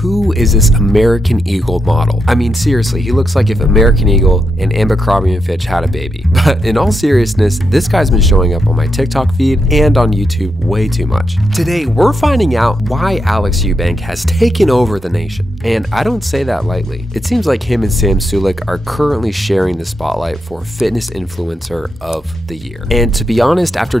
who is this American Eagle model? I mean, seriously, he looks like if American Eagle and Abercrombie and Fitch had a baby. But in all seriousness, this guy's been showing up on my TikTok feed and on YouTube way too much. Today, we're finding out why Alex Eubank has taken over the nation. And I don't say that lightly. It seems like him and Sam Sulek are currently sharing the spotlight for fitness influencer of the year. And to be honest, after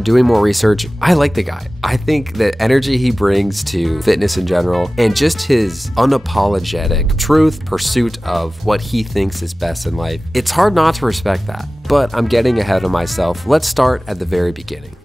doing more research, I like the guy. I think the energy he brings to fitness in general and just his unapologetic truth pursuit of what he thinks is best in life, it's hard not to respect that. But I'm getting ahead of myself. Let's start at the very beginning.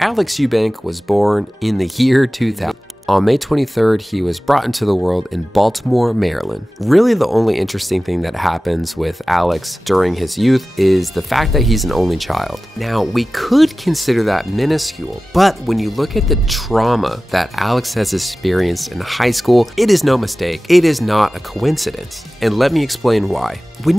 Alex Eubank was born in the year 2000. On May 23rd, he was brought into the world in Baltimore, Maryland. Really, the only interesting thing that happens with Alex during his youth is the fact that he's an only child. Now, we could consider that minuscule, but when you look at the trauma that Alex has experienced in high school, it is no mistake. It is not a coincidence. And let me explain why. When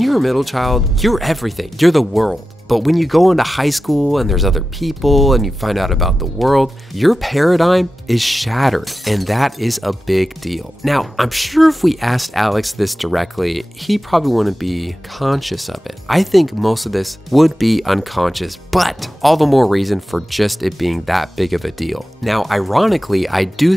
you're a middle child, you're everything, you're the world. But when you go into high school and there's other people and you find out about the world, your paradigm is shattered. And that is a big deal. Now, I'm sure if we asked Alex this directly, he probably wouldn't be conscious of it. I think most of this would be unconscious, but all the more reason for just it being that big of a deal. Now, ironically, I do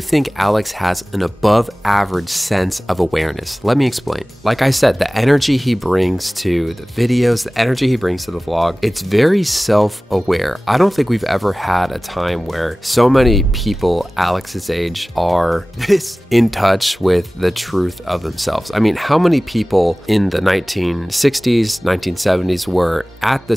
think Alex has an above average sense of awareness. Let me explain. Like I said, the energy he brings to the videos, the energy he brings to the vlog, it's very self aware. I don't think we've ever had a time where so many people Alex's age are this in touch with the truth of themselves. I mean, how many people in the 1960s, 1970s were at the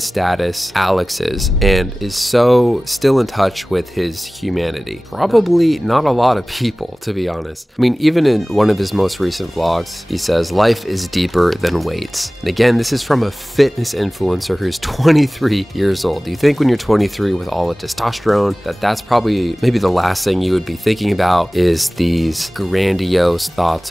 status Alex is and is so still in touch with his humanity? Probably not a lot of people, to be honest. I mean, even in one of his most recent vlogs, he says, Life is deeper than weights. And again, this is from a fitness influencer who's 20 23 years old. You think when you're 23 with all the testosterone that that's probably maybe the last thing you would be thinking about is these grandiose thoughts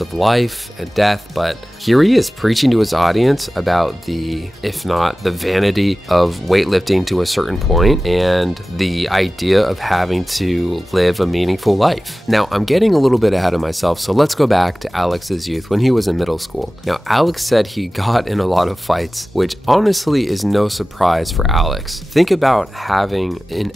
of life and death, but here he is preaching to his audience about the, if not the vanity of weightlifting to a certain point and the idea of having to live a meaningful life. Now, I'm getting a little bit ahead of myself, so let's go back to Alex's youth when he was in middle school. Now, Alex said he got in a lot of fights, which honestly is no surprise for Alex. Think about having an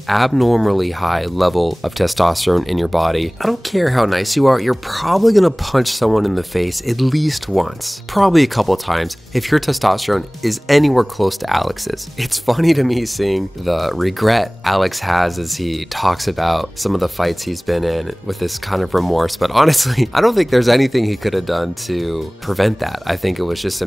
abnormally high level of testosterone in your body. I don't care how nice you are, you're probably gonna punch someone in the face at least once probably a couple times, if your testosterone is anywhere close to Alex's. It's funny to me seeing the regret Alex has as he talks about some of the fights he's been in with this kind of remorse. But honestly, I don't think there's anything he could have done to prevent that. I think it was just a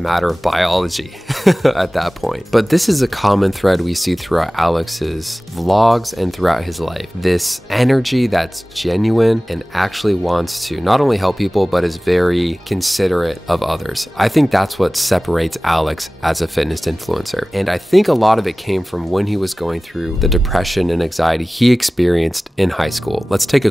matter of biology at that point. But this is a common thread we see throughout Alex's vlogs and throughout his life. This energy that's genuine and actually wants to not only help people, but is very considerate of others. I think that's what separates Alex as a fitness influencer. And I think a lot of it came from when he was going through the depression and anxiety he experienced in high school. Let's take a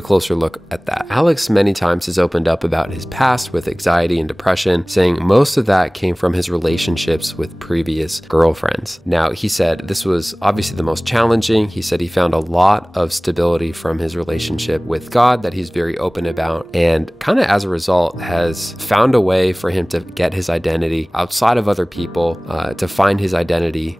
closer look at that. Alex many times has opened up about his past with anxiety and depression, saying most of that came from his relationships with previous girlfriends. Now, he said this was obviously the most challenging. He said he found a lot of stability from his relationship with God that he's very open about, and kind of as a result has found a way for him to get his identity outside of other people, uh, to find his identity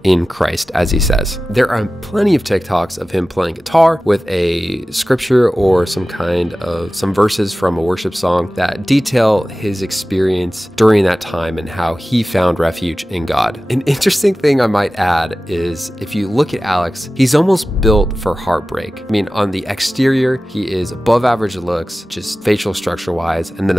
in Christ, as he says. There are plenty of TikToks of him playing guitar with a scripture or some kind of some verses from a worship song that detail his experience during that time and how he found refuge in God. An interesting thing I might add is if you look at Alex, he's almost built for heartbreak. I mean, on the exterior, he is above average looks, just facial structure wise, and then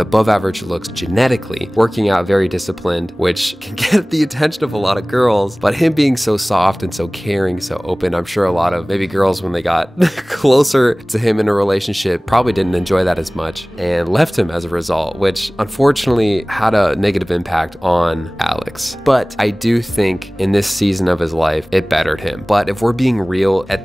above average looks genetically, working out very disciplined, which can get the attention of a lot of girls. But him being so soft and so caring, so open, I'm sure a lot of maybe girls, when they got closer to him in a relationship, probably didn't enjoy that as much and left him as a result, which unfortunately had a negative impact on Alex. But I do think in this season of his life, life, it bettered him. But if we're being real, at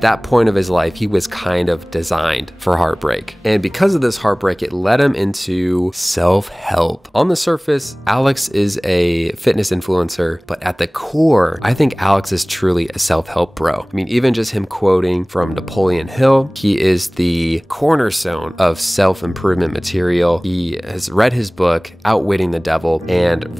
that point of his life, he was kind of designed for heartbreak. And because of this heartbreak, it led him into self help. On the surface, Alex is a fitness influencer, but at the core, I think Alex is truly a self help bro. I mean, even just him quoting from Napoleon Hill, he is the cornerstone of self improvement material. He has read his book, Outwitting the Devil, and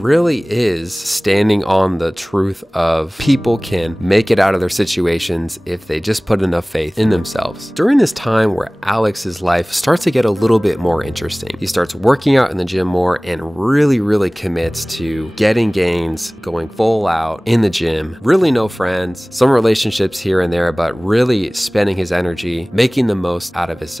really is standing on the truth of people can make it out of their situations if they just put enough faith in themselves. During this time where Alex's life starts to get a little bit more interesting, he starts working out in the gym more and really, really commits to getting gains, going full out in the gym, really no friends, some relationships here and there, but really spending his energy making the most out of his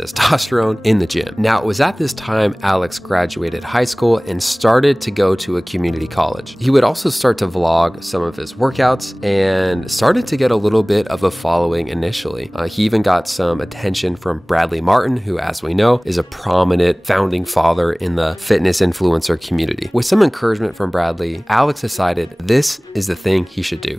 testosterone in the gym. Now, it was at this time Alex graduated high school and started to go to a community college. He would also start to vlog some of his workouts and started to get a little bit of a following initially. Uh, he even got some attention from Bradley Martyn, who, as we know, is a prominent founding father in the fitness influencer community. With some encouragement from Bradley, Alex decided this is the thing he should do.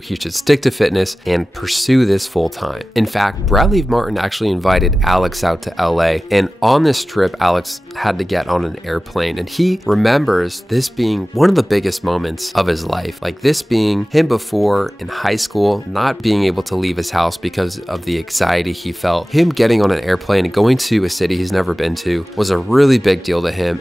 He should stick to fitness and pursue this full time. In fact, Bradley Martyn actually invited Alex out to LA, and on this trip, Alex had to get on an airplane, and he remembers this being one of the biggest moments of his life. Like this being him before in high school, not being able to leave his house because of the anxiety he felt. Him getting on an airplane and going to a city he's never been to was a really big deal to him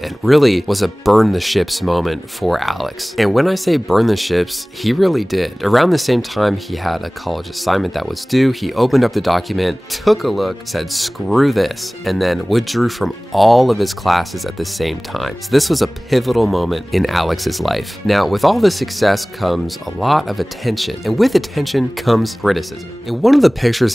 and really was a burn the ships moment for Alex. And when I say burn the ships, he really did. Around the same time he had a college assignment that was due, he opened up the document, took a look, said, screw this, and then withdrew from all of his classes at the same time. So this was a pivotal moment in Alex's life. Now, with all this success comes a lot of attention, and with attention comes criticism. In one of the pictures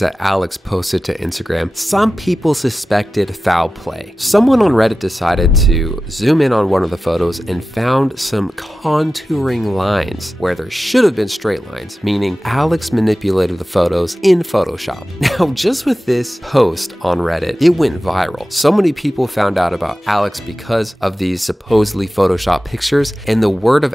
that Alex posted to Instagram, some people suspected foul play. Someone on Reddit decided to zoom in on one of the photos and found some contouring lines where there should have been straight lines, meaning Alex manipulated the photos in Photoshop. Now, just with this post on Reddit, it went viral. So many people found out about Alex because of these supposedly Photoshop pictures, and the word of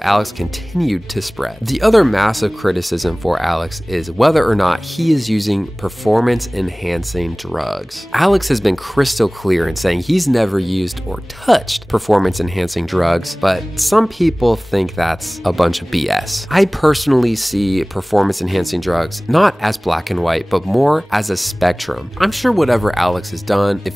Alex continued to spread. The other massive criticism for Alex is whether or not he is using performance enhancing drugs. Alex has been crystal clear in saying he's never used or touched performance enhancing drugs, but some people think that's a bunch of BS. I personally see performance enhancing drugs not as black and white, but more as a spectrum. I'm sure whatever Alex has done, if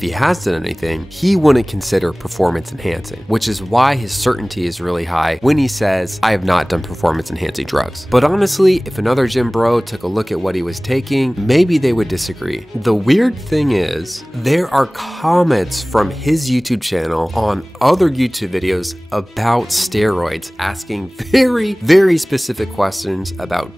he has done anything, he wouldn't consider performance enhancing, which is why his certainty is really high when he says, I have not done performance enhancing drugs. But honestly, if another gym bro took a look at what he was taking, maybe they would disagree. The weird thing is, there are comments from his YouTube channel on other YouTube videos about steroids asking very, very specific questions about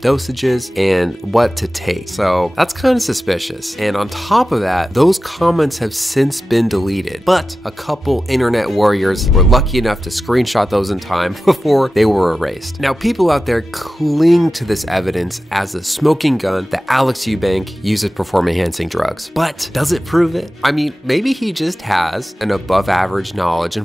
dosages and what to take. So that's kind of suspicious. And on top of that, those comments have since been deleted, but a couple internet warriors were lucky enough to screenshot those in time before they were erased. Now, people out there cling to this evidence as a smoking gun that Alex Eubank uses performance enhancing drugs. But does it prove it? I mean, maybe he just has an above average knowledge in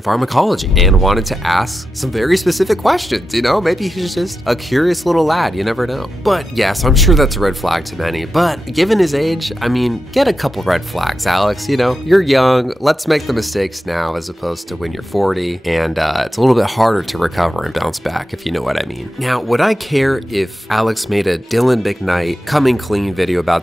pharmacology and wanted to ask some very specific questions, you know? Maybe he's just a curious little lad, you never know. But yes, I'm sure that's a red flag to many, but given his age, I mean, get a couple red flags, Alex, you know? You're young, let's make the mistakes now as opposed to when you're 40, and uh, it's a little bit harder to recover and bounce back, if you know what I mean. Now, would I care if Alex made a Dylan McKnight coming clean video about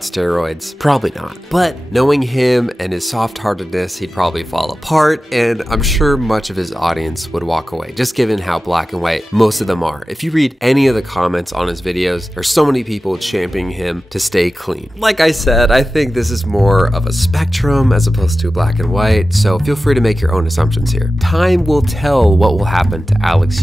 steroids? Probably not. But knowing him and his soft heartedness, he'd probably fall apart, and I'm sure much of his audience would walk away, just given how black and white most of them are. If you read any of the comments on his videos, there's so many people championing him to stay clean. Like I said, I think this is more of a spectrum as opposed to black and white, so feel free to make your own assumptions here. Time will tell what will happen to Alex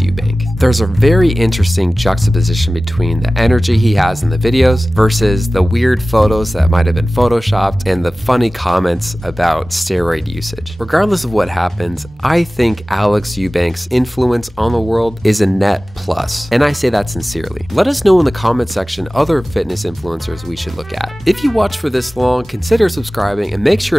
Eubank. There's a very interesting juxtaposition between the energy he has in the videos versus the weird photos that might have been photoshopped and the funny comments about steroid usage. Regardless of what happens, I think Alex Eubank's influence on the world is a net plus, and I say that sincerely. Let us know in the comment section other fitness influencers we should look at. If you watch for this long, consider subscribing and make sure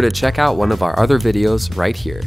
to check out one of our other videos right here.